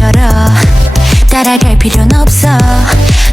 열어. 따라갈 필요는 없어.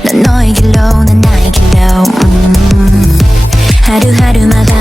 넌 너의 길로 난 나의 길로. 음. 하루하루마다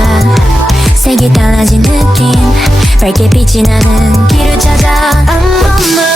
색이 달라진 느낌. 밝게 빛이 나는 길을 찾아. I'm on my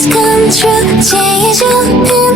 just come true, change your mind.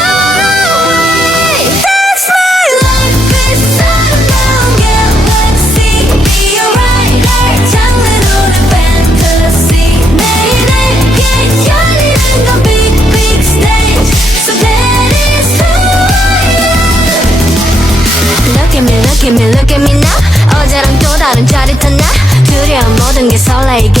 Look at me, look at me, look at me now 어제랑 또 다른 자리 떠나 두려운 모든 게 설레이게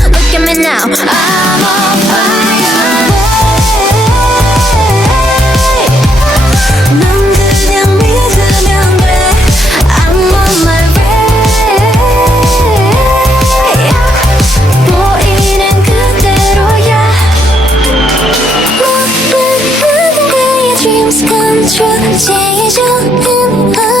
dreams come true 제일 좋은